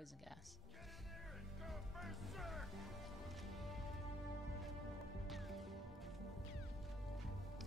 poison gas.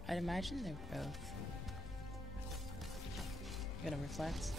I'd imagine they're both gonna reflect.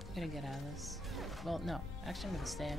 I'm gonna get out of this. Well, no. Actually, I'm gonna stay in here.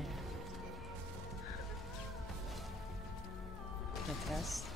Gonna test.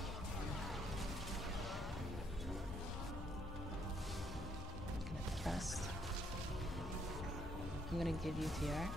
Gonna. I'm gonna give you TR.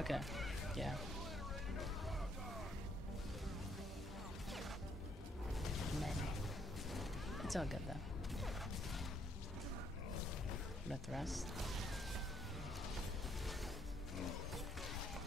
Okay. Yeah. It's all good though. I'm gonna thrust.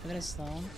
I'm gonna slow him.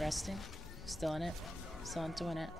Resting. Still in it. Still into it.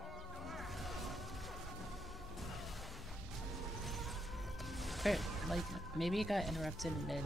Or, like, maybe it got interrupted mid.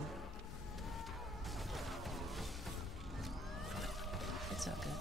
It's all good.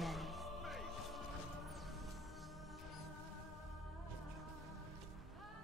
Man.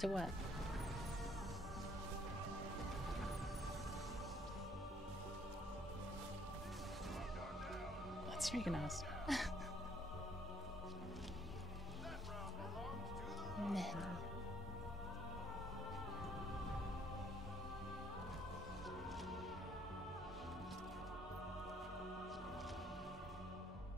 To what? That's freaking awesome.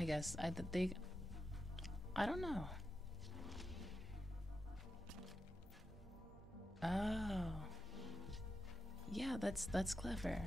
I guess I th- they. I don't know. Oh. Yeah, that's that's clever.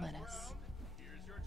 Let us. Here's your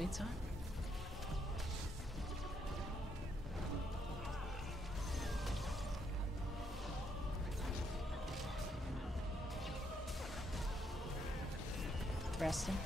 Gonna AoE time. Resting.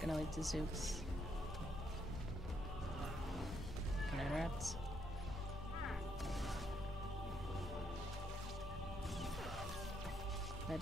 Gonna lead to Zooks.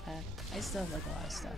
Back. I still have like a lot of stuff.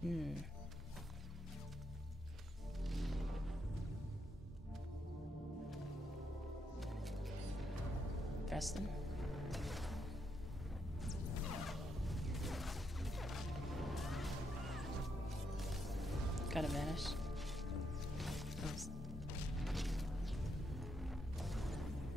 Hmm. Preston.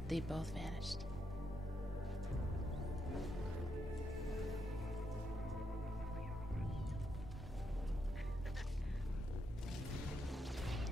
They both vanished.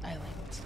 I linked.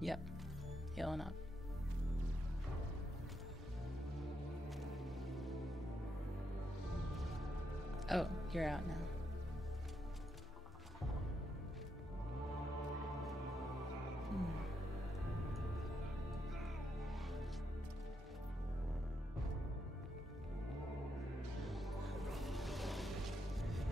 Yep. Healing up. Oh, you're out now.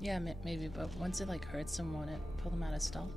Yeah, ma- maybe, but once it like hurts someone, it pull them out of stealth.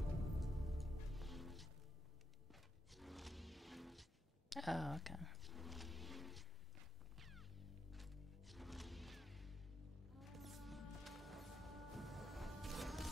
Oh, okay.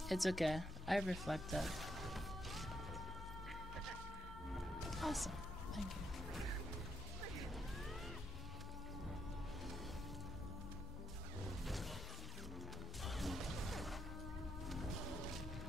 It's okay. I reflect that. Awesome. Thank you.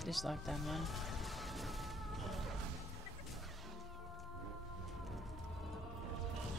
Just lock down one.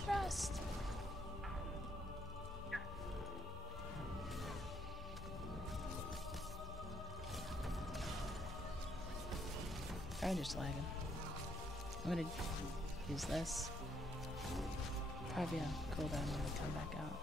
Thrust. I'm just lagging. I'm gonna use this. Probably uh, a cooldown when we come back out.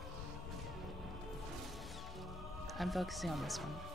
I'm focusing on this one.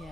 Yeah.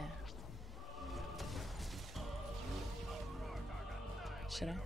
Should I?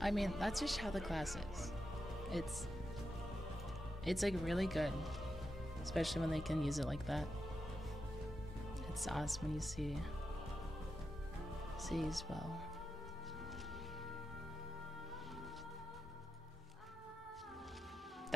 I mean, that's just how the class is. It's it's like really good, especially when they can use it like that. It's awesome when you see see as well.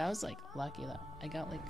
That was like lucky though. I got like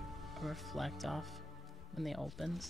a reflect off when they opened.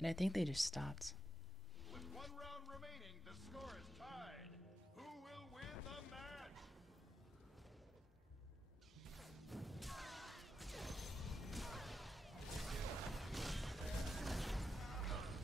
And I think they just stopped. With one round remaining, the score is tied. Who will win the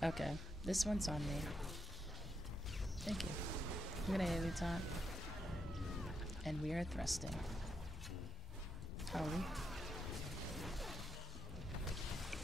match? Okay, this one's on me. Thank you. I'm gonna AoE taunt. And we are thrusting. We?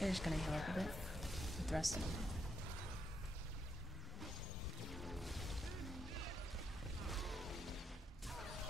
We're just gonna heal up a bit. Thrusting.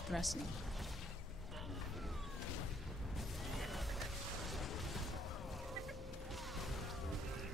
Thrusting.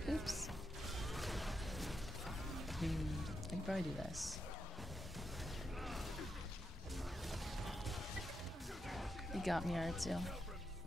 Oops. Hmm, I can probably do this. Got me, R2.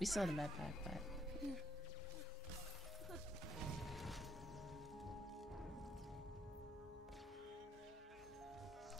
We still had a med pack, but.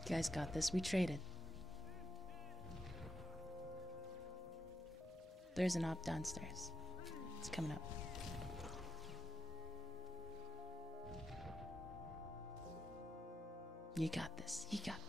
You guys got this. We traded. There's an op downstairs. It's coming up. You got this. You got this.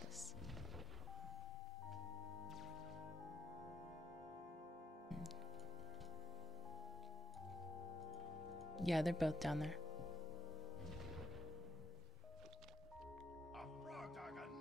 Yeah, they're both down there.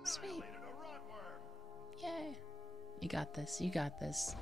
Sweet. Yay. You got this. You got this.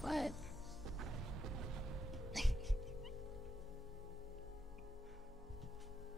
What?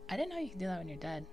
I didn't know you could do that when you're dead.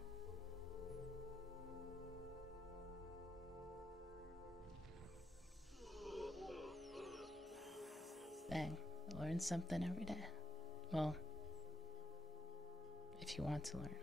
Learn something every day. Well, if you want to learn.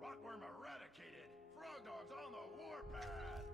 Rotworm eradicated. Frog dog's on the warpath.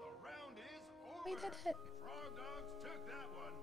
The round is over. We did it. Frog dogs took that one.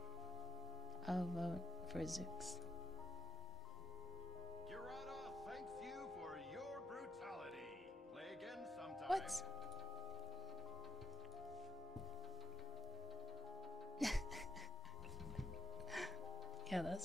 I'll vote for Zooks.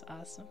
Awesome.